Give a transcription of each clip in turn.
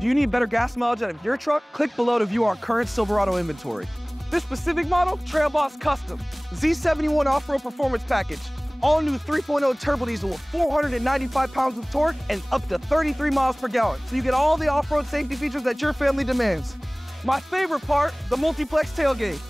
Do you need better gas mileage out of your truck? Click below to view our current Silverado inventory. This specific model, Trail Boss Custom, Z71 Off-Road Performance Package. All new 3.0 turbo diesel with 495 pounds of torque and up to 33 miles per gallon. So you get all the off-road safety features that your family demands. My favorite part, the Multi-Flex tailgate.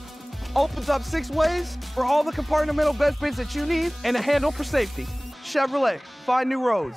Opens up six ways for all the compartmental bed space that you need and a handle for safety. Chevrolet, find new roads.